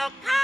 your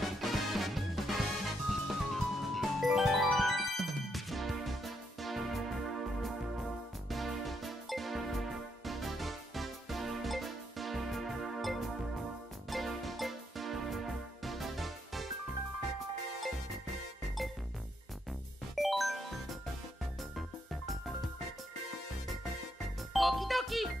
ドキドキ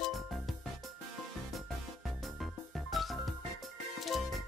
Thank you.